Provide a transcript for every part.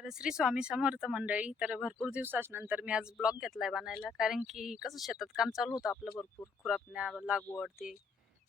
तर श्री स्वामी समर्थ मंडळी तर भरपूर दिवसानंतर मी आज ब्लॉग घेतलाय बनायला. कारण की कसं शेतात काम चालू होतं आपलं भरपूर खुरापण्या लागवड ते.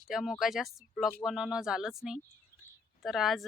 त्यामुळं काय जास्त ब्लॉग बनवणं झालंच नाही. तर आज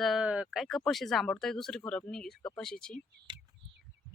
काय कपाशी जांभळतोय दुसरी खुरपणी कपाशीची.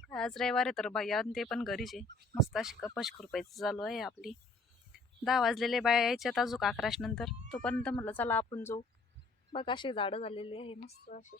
काय आज रविवार आहे तर बाई आणि ते पण घरीच आहे. मस्त अशी कपाशी खुरपायचं चालू आहे आपली. दहा वाजलेले बाया यायच्यात अजून अकराश नंतर. तोपर्यंत म्हटलं चला आपण जाऊ. बघ असे झाडं झालेले आहे मस्त असे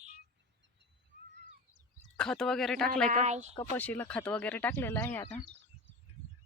खत वगैरे टाकलंय का. कपाशीला खत वगैरे टाकलेलं आहे आता?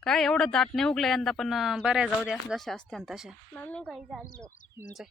काय एवढं दाट नाही उगलं यंदा पण बऱ्या जाऊ द्या जशा असत्या तशा. म्हणजे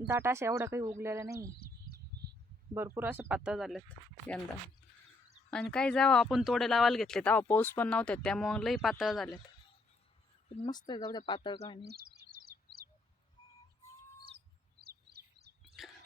दाट अशा एवढ्या काही उगलेल्या नाही. भरपूर असे पातळ झालेत यंदा. आणि काही जावं आपण तोडे लावायला घेतले तेव्हा पाऊस पण नव्हते त्यामुळे लई पातळ झालेत. पण मस्त आहे जाऊ द्या पातळ नाही.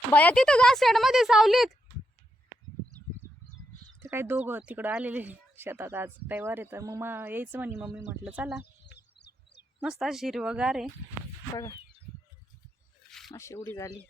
बया तिथं जा शेडमध्ये सावलीत. काय काही दोघं तिकडं आलेले शेतात आज. रविवार आहे तर मग मग यायचं म्हणे मम्मी म्हटलं चला. मस्त अशी हिरवगार आहे. बघा. अशी उडी झाली.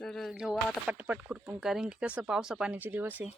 तर घेऊ आता पटपट खुरपून कारण की कसं पावसा पाण्याचे दिवस आहे.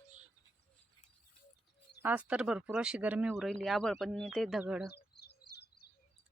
आज तर भरपूर अशी गरमी होऊ राहिली आबळ पण ते दगड.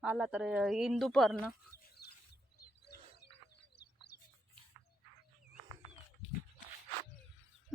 आला तर येईन दुपारनं.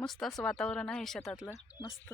मस्त असं वातावरण आहे शेतातलं. मस्त.